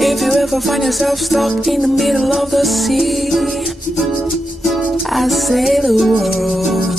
If you ever find yourself stuck in the middle of the sea, I sail the world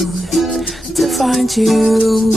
to find you.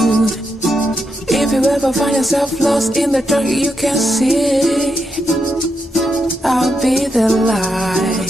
If you ever find yourself lost in the dark, you can see. I'll be the light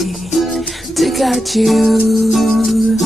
to guide you.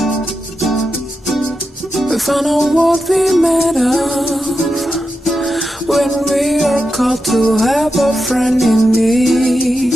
We found out what we made of when we are called to have a friend in need.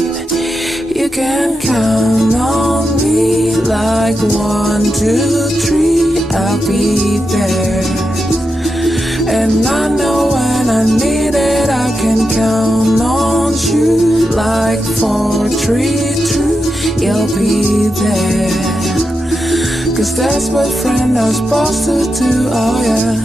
You can count on me like one, two, three, I'll be there. And I know when I need it, I can count on you like four, three, you'll be there. Cause that's what friends are supposed to do, oh yeah.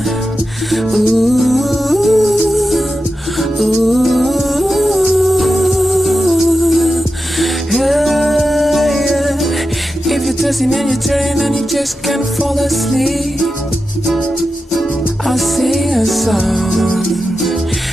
Ooh, ooh, yeah, yeah. If you're testing and you're turning and you just can't fall asleep, I'll sing a song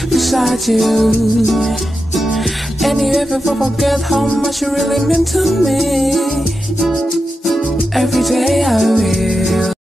beside you. You forget how much you really mean to me?